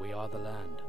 We are the land.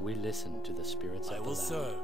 We listen to the spirits of the land. I will serve.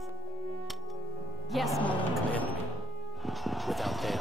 Yes, my lord. Command me, without fail.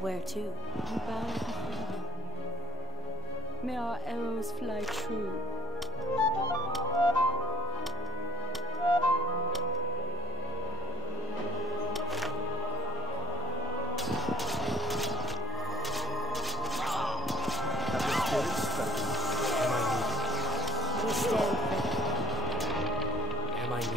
Where to? We bow before you. May our arrows fly true.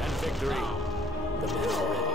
And victory. The are ready.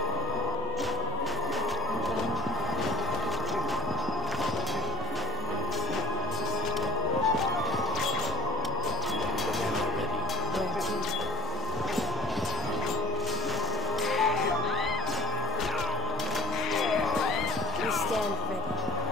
Stand ready.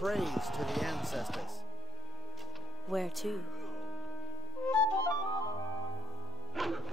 Praise to the ancestors. Where to?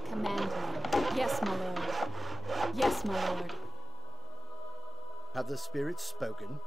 Command me. Yes, my lord. Yes, my lord. Have the spirits spoken?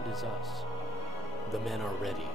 land is us. The men are ready.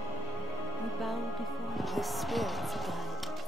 We bow before. The spirits guide us.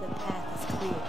The path is clear.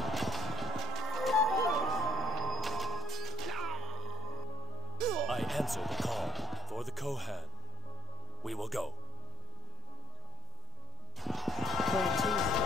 I answer the call for the Kohan. We will go. 14.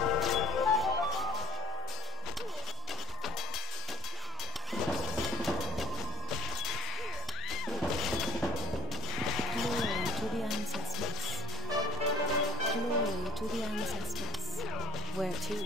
Where to?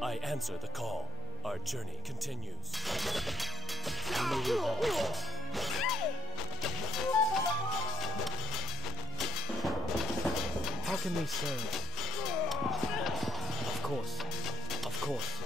I answer the call. Our journey continues. How can we serve? Of course. Of course.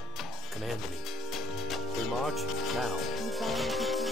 Command me. We march now.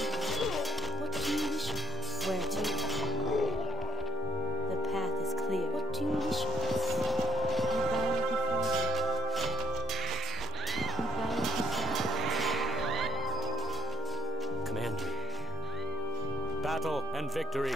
Command me. Battle and victory.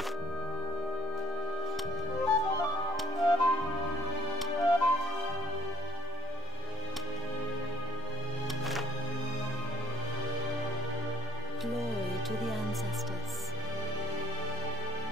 Glory to the ancestors.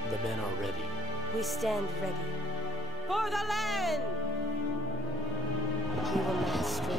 The men are ready. We stand ready. For the land! We will not stray.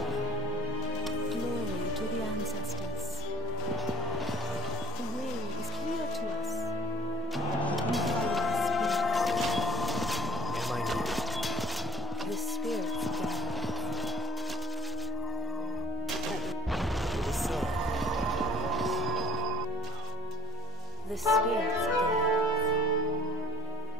Glory to the ancestors.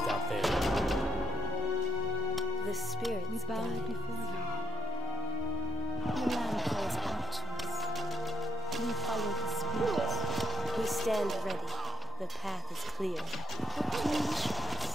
Without fail. The spirits We bow guide before you. The land calls out to us. We follow the spirits. We stand ready. The path is clear. What do you wish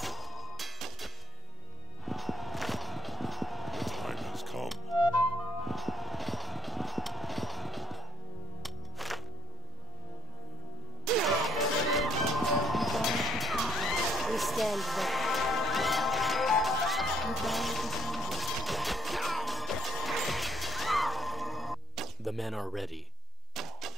The men are ready.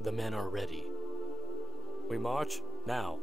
The men are ready. We march now.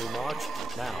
We march now.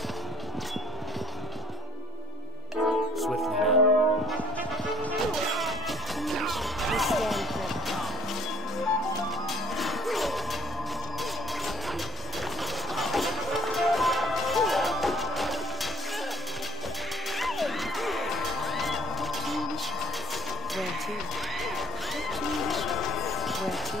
Glory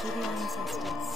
to the ancestors.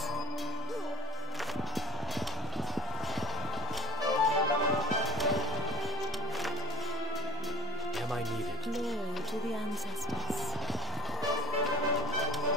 Am I needed? Glory to the ancestors.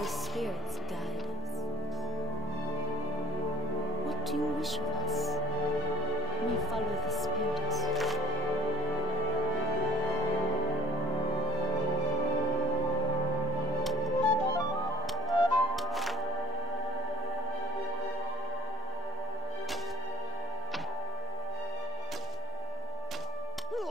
The spirits guide us. What do you wish of us? We follow the spirits.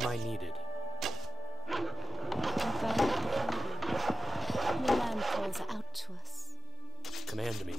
Am I needed? We bow before you. The land calls out to us. Command me.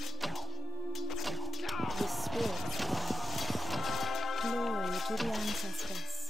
The us. Glory to the ancestors.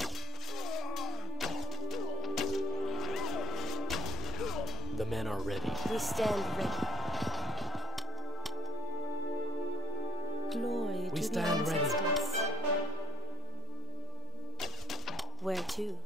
The men are ready. We stand ready. Where to?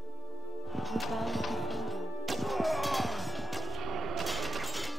We bow before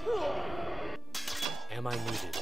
you. Am I needed?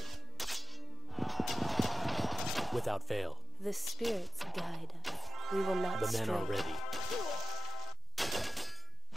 Without fail. The spirits guide us. We will not The men stray. are ready.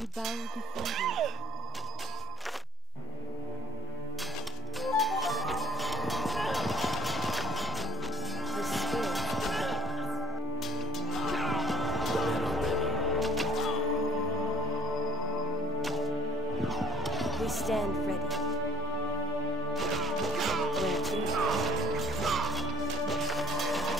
We bow before you.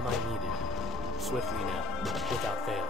Am I needed? Swiftly now. Without fail.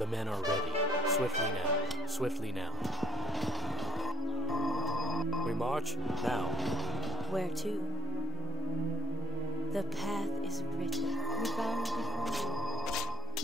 The men are ready. Swiftly now. Swiftly now. We march now. Where to? The path is written. We bow before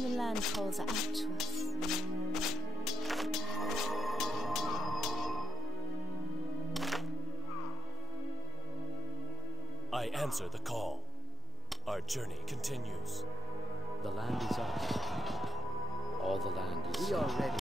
you. The land calls out to us. I answer the call. Our journey continues. The land is ours. All the land is We are ready.